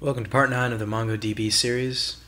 Welcome to part 9 of the MongoDB series.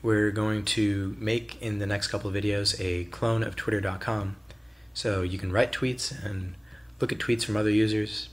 We're going to make in the next couple of videos a clone of twitter.com so you can write tweets and look at tweets from other users.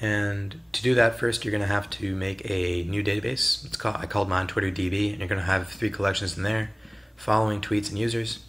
And to do that first you're going to have to make a new database. It's called I called mine TwitterDB and you're going to have three collections in there following tweets and users.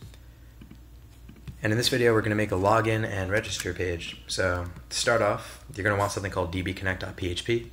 And in this video we're going to make a login and register page. So to start off you're going to want something called dbconnect.php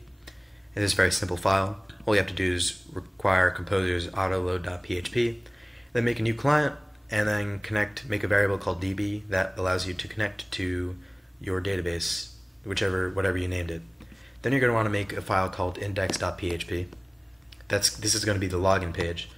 in this very simple file, all you have to do is require composer's autoload.php, then make a new client, and then connect, make a variable called db that allows you to connect to your database, whichever, whatever you named it. Then you're going to want to make a file called index.php. That's, this is going to be the login page.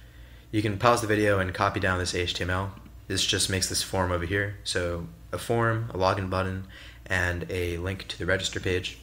You can pause the video and copy down this HTML. This just makes this form over here. So a form, a login button, and a link to the register page.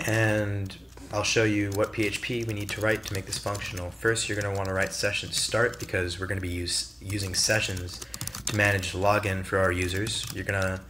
And I'll show you what PHP we need to write to make this functional. First, you're going to want to write session start because we're going to be use, using sessions to manage login for our users. You're going to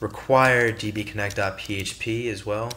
require dbconnect.php as well.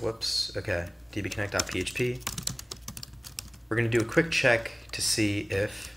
Whoops, okay, dbconnect.php. We're going to do a quick check to see if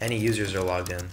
any users are logged in.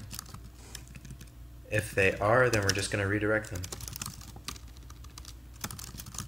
If they are, then we're just going to redirect them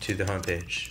to the home page.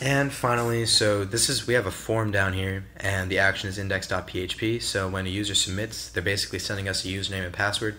And finally, so this is, we have a form down here and the action is index.php. So when a user submits, they're basically sending us a username and password.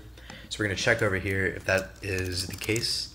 So we're gonna check over here if that is the case.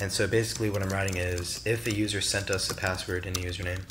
And so basically what I'm writing is if the user sent us a password and a username,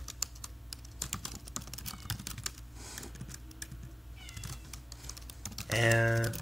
and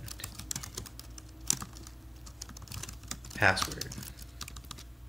password.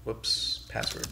Whoops, password.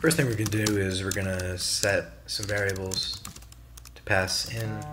First thing we're going to do is we're going to set some variables to pass in.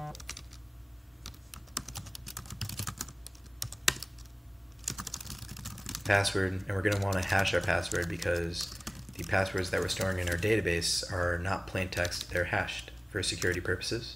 Password, and we're going to want to hash our password because the passwords that we're storing in our database are not plain text, they're hashed for security purposes,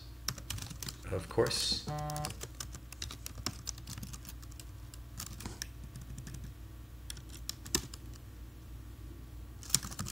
of course.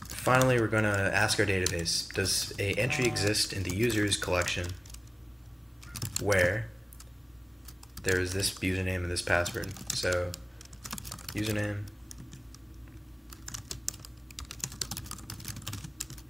Finally, we're going to ask our database, does a entry exist in the users collection where there is this username and this password? So, username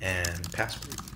and password.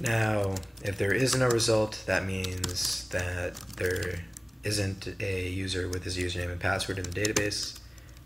Now, if there isn't a result, that means that there isn't a user with his username and password in the database.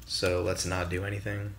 So let's not do anything.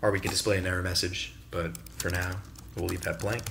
Or we could display an error message, but for now, we'll leave that blank.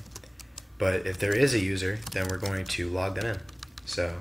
But if there is a user, then we're going to log them in. So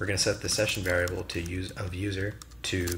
we're going to set the session variable to use of user to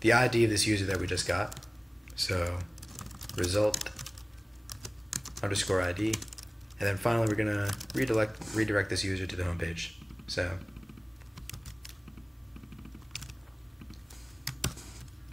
the ID of this user that we just got. So result underscore ID. And then finally, we're going to redirect, redirect this user to the home page. So,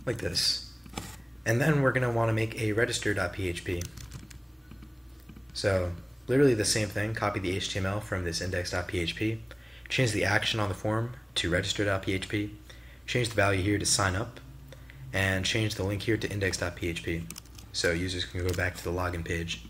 like this. And then we're going to want to make a register.php. So, literally the same thing. Copy the HTML from this index.php. Change the action on the form to register.php. Change the value here to sign up. And change the link here to index.php. So users can go back to the login page.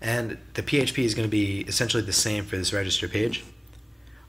And the PHP is going to be essentially the same for this register page.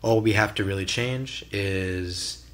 All we have to really change is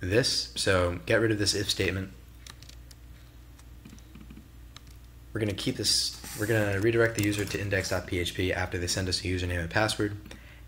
this. So get rid of this if statement. We're going to keep this, we're going to redirect the user to index.php after they send us a username and password.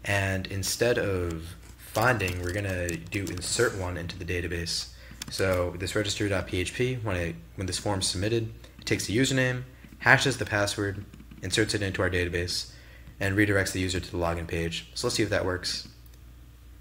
And instead of finding, we're going to do insert one into the database. So this register.php, when, it, when this form is submitted, it takes the username, hashes the password, inserts it into our database, and redirects the user to the login page. So let's see if that works.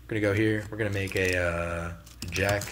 We're going to go here. We're going to make a uh, jack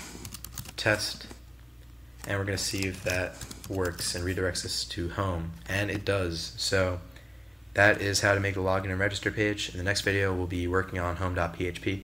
test, and we're going to see if that works and redirects us to home. And it does. So that is how to make a login and register page. In the next video, we'll be working on home.php.